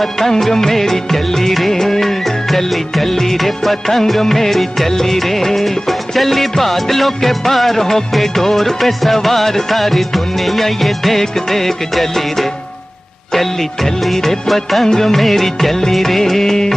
पतंग मेरी चली रे, चली चली रे, पतंग मेरी चली रे। चली बादलों के पार होके डोर पे सवार सारी दुनिया ये देख देख चली रे। चली चली रे, पतंग मेरी चली रे।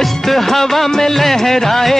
मस्त हवा में लहराए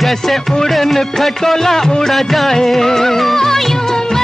जैसे उड़न खटोला उड़ा जाए।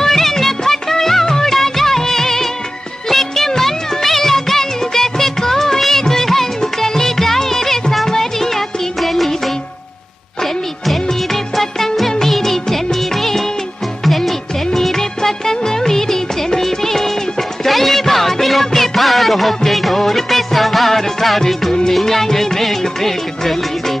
सारी दुनिया ये देख देख चली रे।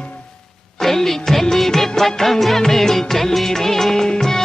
चली चली रे पतंग मेरी चली रे।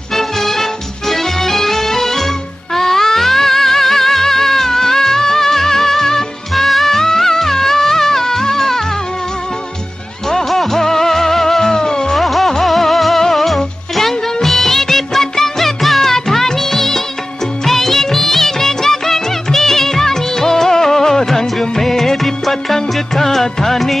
का धानी,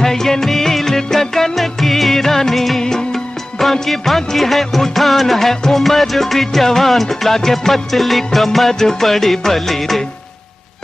है ये नील गगन की रानी। बाकी बाकी है उठान, है उम्र भी जवान। लागे पतली कमर बड़ी भली रे।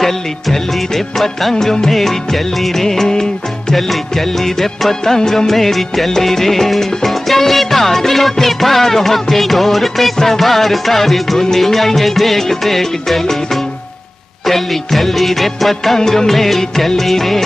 चली चली रे पतंग मेरी, चली रे। चली चली रे पतंग मेरी, चली रे। चली बादलों के पार होके डोर पे सवार, सारी दुनिया ये देख देख, चली रे। चली चली रे पतंग मेरी चली रे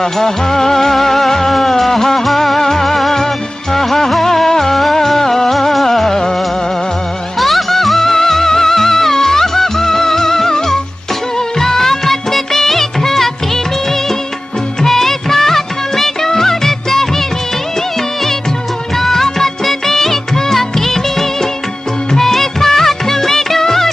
आहा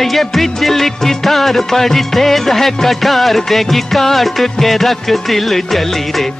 ये बिजली की तार बड़ी तेज है, कटार देगी काट के रख दिल जली रे।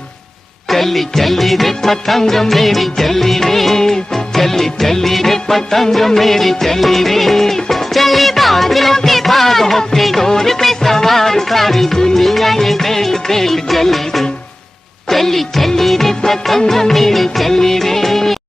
चली चली रे पतंग मेरी, चली रे। चली चली रे पतंग मेरी, चली रे। चली बादलों के पार होके डोर पे सवार, सारी दुनिया ये देख देख चली रे। चली चली रे पतंग मेरी, चली